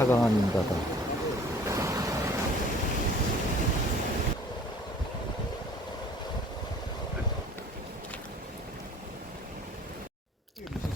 하강한 인가다.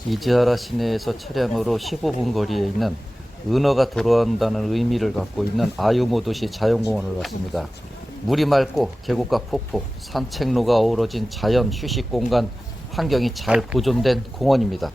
이지하라 시내에서 차량으로 15분 거리에 있는 은어가 돌아온다는 의미를 갖고 있는 아유모 도시 자연공원을 왔습니다. 물이 맑고 계곡과 폭포, 산책로가 어우러진 자연 휴식 공간 환경이 잘 보존된 공원입니다.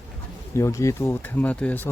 여기도 테마도에서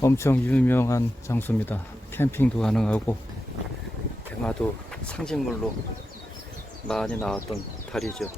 엄청 유명한 장소입니다. 캠핑도 가능하고 대마도 상징물로 많이 나왔던 다리죠.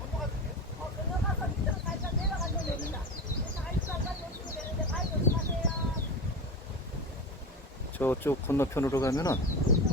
저쪽 건너편으로 가면은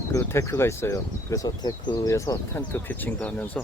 그 데크가 있어요. 그래서 데크에서 텐트 피칭도 하면서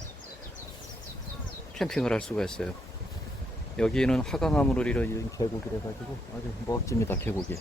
캠핑을 할 수가 있어요. 여기는 화강암으로 이루어진 계곡이라 가지고 아주 멋집니다 계곡이.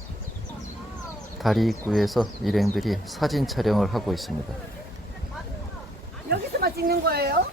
다리 입구에서 일행들이 사진 촬영을 하고 있습니다. 여기서만 찍는 거예요?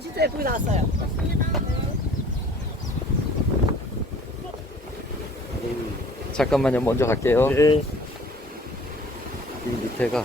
진짜 예쁘게 나왔어요. 잠깐만요, 먼저 갈게요. 네. 이 밑에가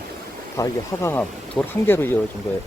다 이게 화강암 돌 한 개로 이어진 거예요.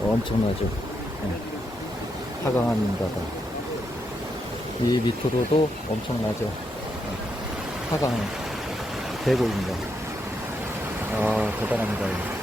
어, 엄청나죠. 네. 화강암입니다. 다. 이 밑으로도 엄청나죠. 네. 화강암 계곡입니다. 아 대단합니다.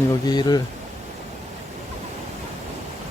여기를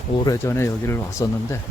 오래전에 여기를 왔었는데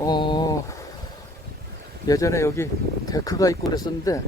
어 예전에 여기 데크가 있고 그랬었는데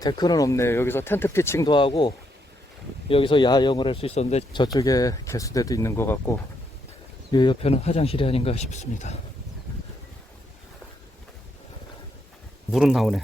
데크는 없네요. 여기서 텐트 피칭도 하고 여기서 야영을 할 수 있었는데 저쪽에 개수대도 있는 것 같고 이 옆에는 화장실이 아닌가 싶습니다. 물은 나오네.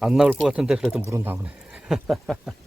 안 나올 것 같은데 그래도 물은 나오네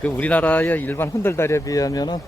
그 우리나라의 일반 흔들다리에 비하면은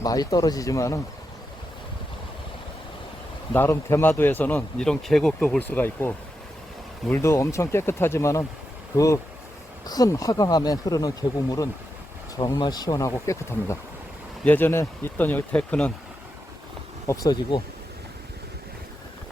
많이 떨어지지만은 나름 대마도에서는 이런 계곡도 볼 수가 있고 물도 엄청 깨끗하지만은 그 큰 하강암에 흐르는 계곡물은 정말 시원하고 깨끗합니다. 예전에 있던 여기 데크는 없어지고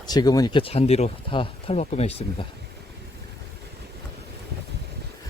지금은 이렇게 잔디로 다 탈바꿈해 있습니다.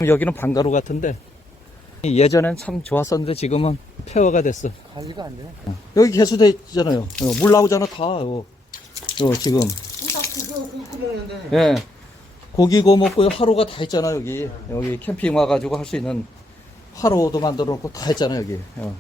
여기는 방가로 같은데 예전엔 참 좋았었는데 지금은 폐허가 됐어. 관리가 안 돼. 여기 개수대 있잖아요. 어, 물 나오잖아 다. 어, 어, 지금 그거 그거 먹는데. 예. 고기 구워 먹고 하루가 다 있잖아 여기. 여기 캠핑 와가지고 할 수 있는 하루도 만들어 놓고 다 있잖아 여기. 어.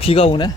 비가 오네.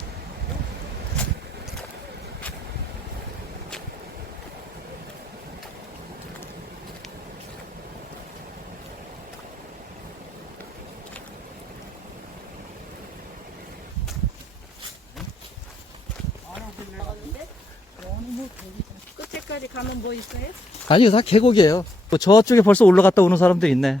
끝에까지 가면 뭐 있어요? 아니 다 계곡이에요. 뭐 저쪽에 벌써 올라갔다 오는 사람도 있네.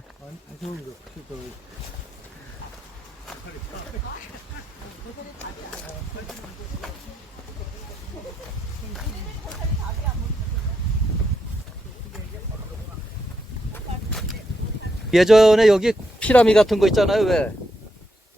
예전에 여기 피라미 같은 거 있잖아요. 왜?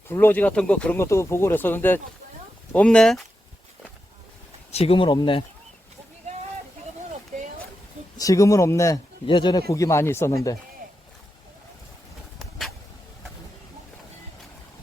불로지 같은 거 그런 것도 보고 그랬었는데 없네. 지금은 없네. 고기가 지금은 없대요. 지금은 없네. 예전에 고기 많이 있었는데.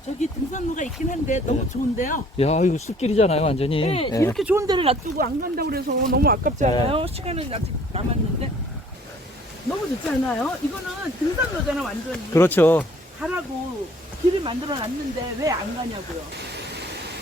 저기 등산로가 있긴 한데 데 너무 좋은데요. 야, 이거 숲길이잖아요, 완전히. 네, 예. 이렇게 좋은 데를 놔두고 안 간다고 그래서 너무 아깝지 않아요? 시간은 아직 남았는데. 너무 좋지 않아요? 이거는 등산로잖아, 완전히. 그렇죠. 가라고 길을 만들어 놨는데 왜 안 가냐고요.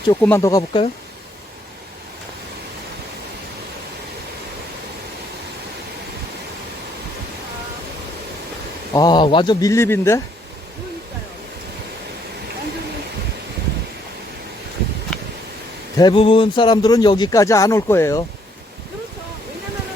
조금만 더 가볼까요? 아, 완전 밀립인데? 그러니까요. 완전히 대부분 사람들은 여기까지 안 올 거예요. 그렇죠. 왜냐면은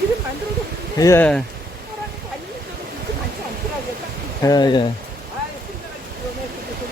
길을 만들어줬는데 예, 사람이 다니는 데도 그렇게 많지 않더라고요. 딱 예, 예. 아유, 힘들어가지고 그러네. 근데 좀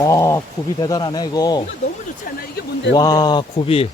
아, 곱이 대단하네, 이거. 이거 너무 좋지 않아? 이게 뭔데 요? 와, 곱이.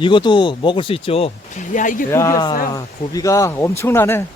이것도 먹을 수 있죠. 야, 이게 고기였어요. 고비가 엄청나네.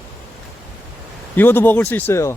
이것도 먹을 수 있어요.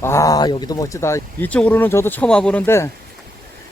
아, 여기도 멋지다. 이쪽으로는 저도 처음 와보는데,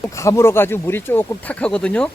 좀 가물어가지고 물이 조금 탁 하거든요.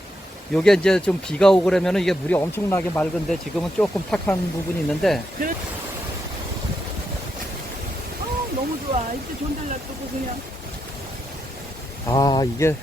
요게 이제 좀 비가 오고 그러면은 이게 물이 엄청나게 맑은데 지금은 조금 탁한 부분이 있는데, 어, 너무 좋아. 좋은 데를 놔두고 그냥 아, 이게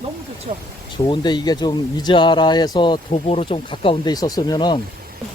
너무 좋죠. 좋은데 이게 좀 이자라에서 도보로 좀 가까운 데 있었으면은,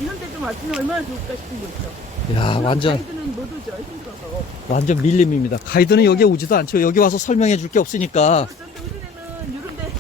이런 데 좀 왔으면 얼마나 좋을까 싶은 거 있죠. 야, 완전. 가이드는 못 오죠. 힘들어서. 완전 밀림입니다. 가이드는 여기 오지도 않죠. 여기 와서 설명해 줄 게 없으니까. 그런데 우리는 이런 데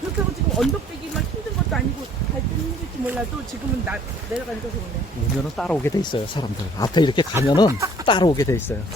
그렇다고 지금 언덕배기 막 힘든 것도 아니고 갈 때는 힘들지 몰라도 지금은 나, 내려가니까 좋네. 오면은 따라오게 돼 있어요, 사람들. 앞에 이렇게 가면은 따라오게 돼 있어요.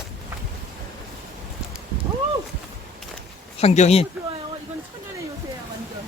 환경이 너무 좋아요. 이건 천연의 요새야 완전.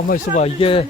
가만 있어봐. 이게.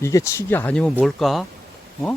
이게 칡이 아니면 뭘까? 어?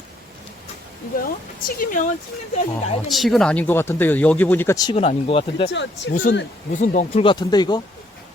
이거요? 칡이면 칡 냄새가 좀 나야 아, 되는데. 칡은 아닌 것 같은데 여기 보니까 칡은 아닌 것 같은데 그쵸, 칡은- 무슨 무슨 넝쿨 같은데 이거?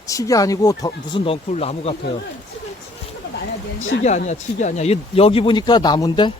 칡이 아니고 더- 무슨 넝쿨 나무 같아요. 이거는. 칡이 아니야, 칡이 아니야. 이- 여기 보니까 나무인데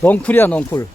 넝쿨이야, 넝쿨.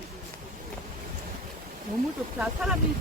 너무 좋다. 사람이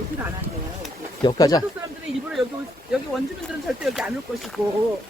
오질 않았네요. 여기까지 한국 사람들은 일부러 여기 올- 여기 원주민들은 절대 여기 안 올 것이고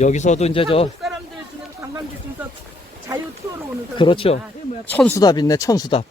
여기서도 이제 저 한국 사람들 중에서 관광객 중에서 자유 투어로 오는 사람들 그렇죠. 뭐야? 천수답 있네, 천수답.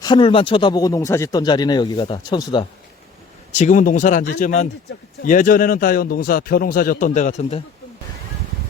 하늘만 쳐다보고 농사 짓던 자리네, 여기가 다. 천수답. 지금은 농사를 안 짓지만? 예전에는 다 요 농사, 벼농사 졌던 데 같은데.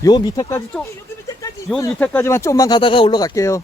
요 밑에까지 좀, 여기, 여기 밑에까지 요 있어요. 밑에까지만 좀만 가다가 올라갈게요.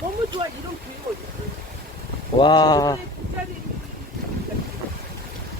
너무 좋아 이런 기회가 어딨어 와,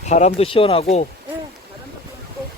바람도 시원하고. 예, 바람도 불고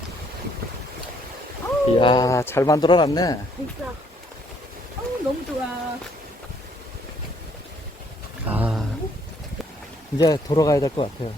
이야, 잘 만들어 놨네. 진짜 어우 너무 좋아 아, 이제 돌아가야 될 것 같아요.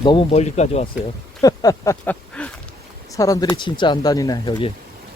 너무 멀리까지 왔어요. 사람들이 진짜 안 다니네, 여기.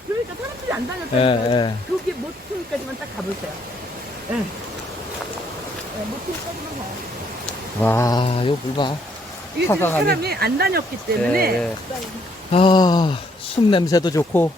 그러니까 사람들이 안 예, 다녔어요 예. 여기 모퉁이까지만 딱 가보세요 예. 예, 모퉁이까지만 가요 와, 요물 봐. 이게 지금. 사람이 안 다녔기 때문에 예, 예. 아, 숨 냄새도 좋고.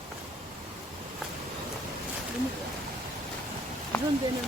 이런 데는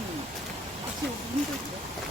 같이 오기 힘들죠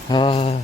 아,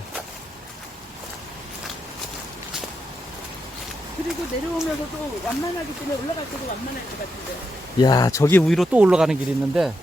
그리고 내려오면서도 완만하기 때문에 올라갈 때도 완만할 것 같은데 야, 저기 위로 또 올라가는 길이 있는데.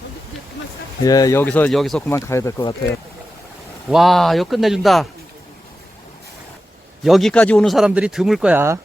저기 이제 그만 싹 예, 여기서, 여기서 그만 가야 될 것 같아요. 와, 이거 끝내준다. 여기까지 오는 사람들이 드물 거야.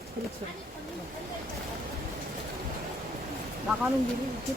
나가는 길이 이렇게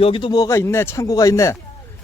여기도 뭐가 있네, 창고가 있네.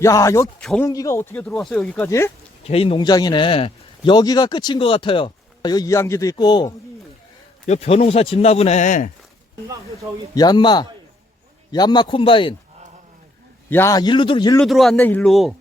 야, 여기 경운기가 어떻게 들어왔어요, 여기까지? 개인 농장이네. 여기가 끝인 것 같아요. 여기 이양기도 있고, 여기 벼농사 짓나 보네. 얀마, 얀마 콤바인. 야, 일로 들어, 일로 들어왔네, 일로.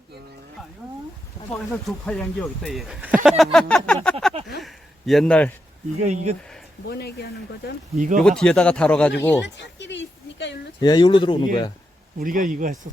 호박에서 조파이한 게 어딨어 얘. 옛날, 이거 이거 뭐 얘기하는 거죠? 이거 요거 뒤에다가 달아가지고, 찾길이 있으니까 일로 예, 일로 들어오는 이게- 거야. 우리가 이거 했어.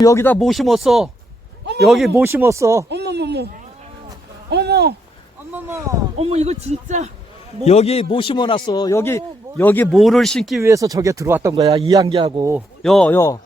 여기다 뭐 심었어? 여기 뭐 심었어? 어머머머 어머 어머머 어머 이거 진짜 여기 뭐 심어놨어? 여기 여기 모를 심기 위해서 저게 들어왔던 거야 이양기하고 여 여.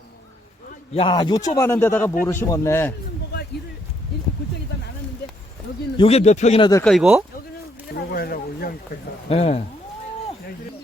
야, 요 조그마한 데다가 모를 심었네. 여기는 뭐가 일을 이렇게 골짜기다 나눴는데 여기는 요게 몇 평이나 될까 이거? 여기는 하려고 이양까지. 예.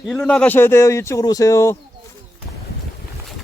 일로 나가셔야 돼요. 이쪽으로 오세요.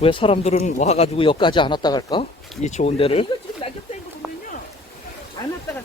왜 사람들은 와가지고 여기까지 안 왔다 갈까? 이 좋은 데를. 이거 지금 낙엽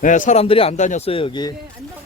네, 사람들이 안 다녔어요 여기. 네, 안녕.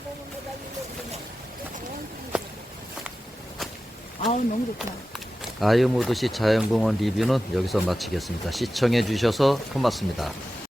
아우 너무 좋다. 아유모도시 자연공원 리뷰는 여기서 마치겠습니다. 시청해 주셔서 고맙습니다.